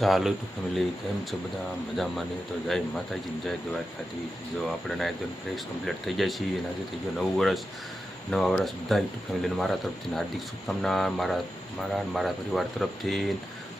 ચાલો તો ફેમિલી કેમ છો બધા? મજામાં નહીં તો જય માતાજી જય દ્વારકાથી જો આપણે ના એકદમ ફ્રેશ કમ્પ્લીટ થઈ જાય છીએ અને આજે થઈ ગયો નવું વર્ષ. નવા વર્ષ બધા યુટ્યુબ ફેમિલીને મારા તરફથી હાર્દિક શુભકામના, મારા મારા મારા પરિવાર તરફથી.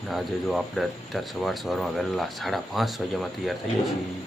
અને આજે જો આપણે અત્યારે સવાર સવારમાં વહેલા સાડા પાંચ વાગ્યામાં તૈયાર થઈએ છીએ.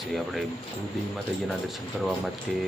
જે આપણે કુળદેવી માતાજીના દર્શન કરવા માટે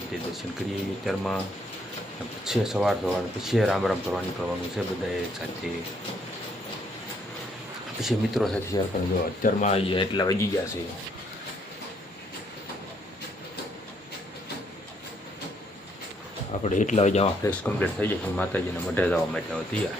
બધે દર્શન કરીએ અત્યારમાં. પછી સવાર સવાર પછી રામ રામ કરવા નીકળવાનું છે બધાએ સાથે. પછી મિત્રો સાથે શેર કરો જો અત્યારમાં એટલા વાગી ગયા છે. આપણે એટલા વાગ્યામાં ફ્રેશ કમ્પ્લીટ થઈ જશે. માતાજીના મઢે જવા માટે તૈયાર.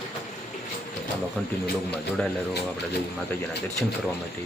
ચાલો કન્ટિન્યુ લોગમાં જોડાયેલા રહો. આપણે જઈએ માતાજીના દર્શન કરવા માટે.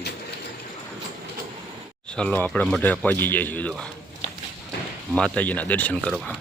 ચાલો, આપણે મઢે પહોંચી જઈશું. જો, માતાજીના દર્શન કરવા.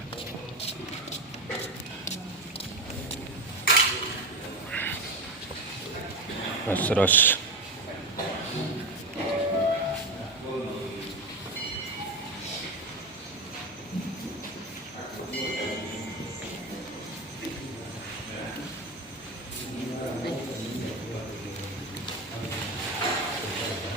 よしよし。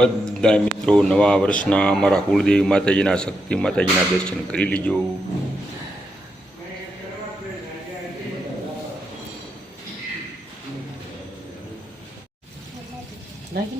બધા મિત્રો નવા વર્ષના અમારા કુળદેવી માતાજીના શક્તિ માતાજીના દર્શન કરી લીજો Thank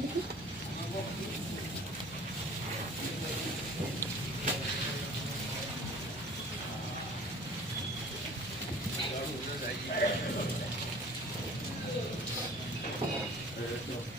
અંદર.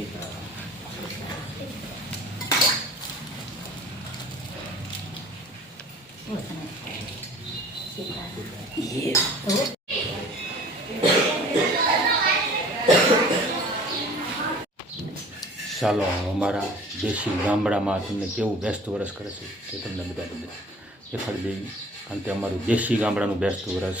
ચાલો અમારા દેશી ગામડામાં તમને કેવું વ્યસ્ત વર્ષ કરે છે તે તમને બધા બધા દેખાડી દઈએ કારણ કે અમારું દેશી ગામડાનું બેસ્ટ વર્ષ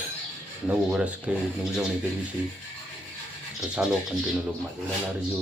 નવું વર્ષ કઈ રીતની ઉજવણી કરવી છે, તો ચાલો કન્ટિન્યુ લોકમાં જોડાયેલા રહેજો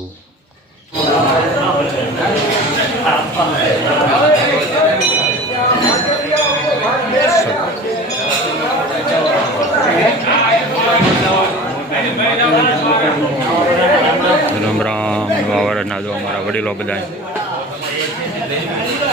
રામ રામ, નવા વર્ષના જો અમારા વડીલો બધા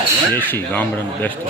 દેશી ગામડાનું બેસ્ટ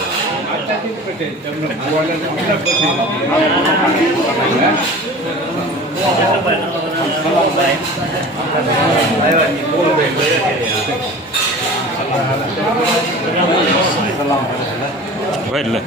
એટલે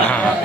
હા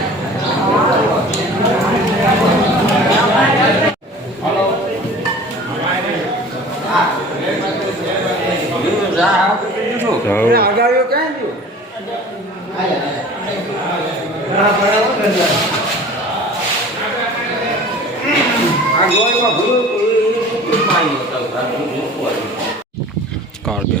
કાળબેર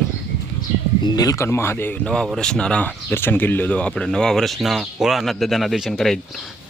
નીલકંઠ મહાદેવ નવા વર્ષના રાહ દર્શન કરી લીધો. આપણે નવા વર્ષના ભોળાનાથ દાદાના દર્શન કરાવી.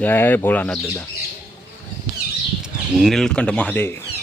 જય ભોળાનાથ દાદા. નીલકંઠ મહાદેવ.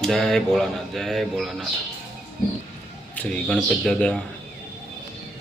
જય ભોળાનાથ જય ભોળાનાથ. શ્રી ગણપત દાદા,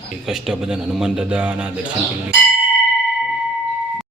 શ્રી કષ્ટભદન હનુમાન દાદાના દર્શન કરી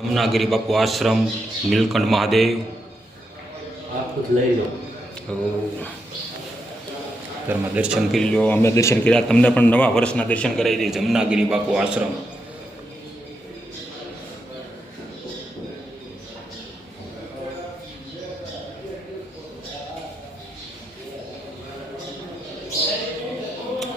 રમનાગિરી બાપુ આશ્રમ, નીલકંઠ મહાદેવ. દર્શન કરી લો અમે દર્શન કર્યા. તમને પણ નવા વર્ષના દર્શન કરાવી દઈએ જમનાગિરી બાપુ આશ્રમ.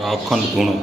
અખંડ ધૂણો.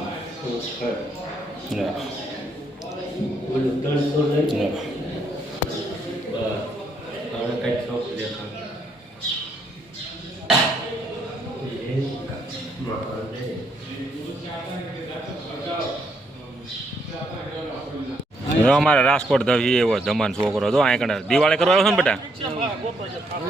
અમારે રાજકોટ દવી એવો ધમાન છોકરો તો અહીં કણે દિવાળી કરવા આવ્યો છે ને બેટા?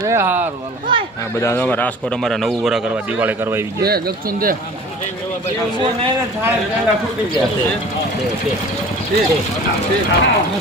એ હારું હાલો. હા બધા અમારે રાજકોટ અમારે નવું વરા કરવા દિવાળી કરવા આવી ગયા.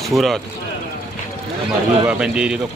સુરત. અમારે વિભાભાઈ દઈ તો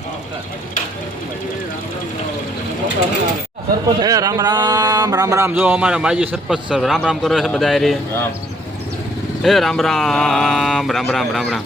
રામ રામ રામ રામ. જો અમારે માજી સરપંચ સર રામ રામ કરે છે બધા એ રામ. રામ રામ રામ રામ રામ રામ.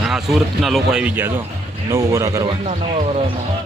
હા, સુરતના લોકો આવી ગયા, જો. નવું વરા કરવા.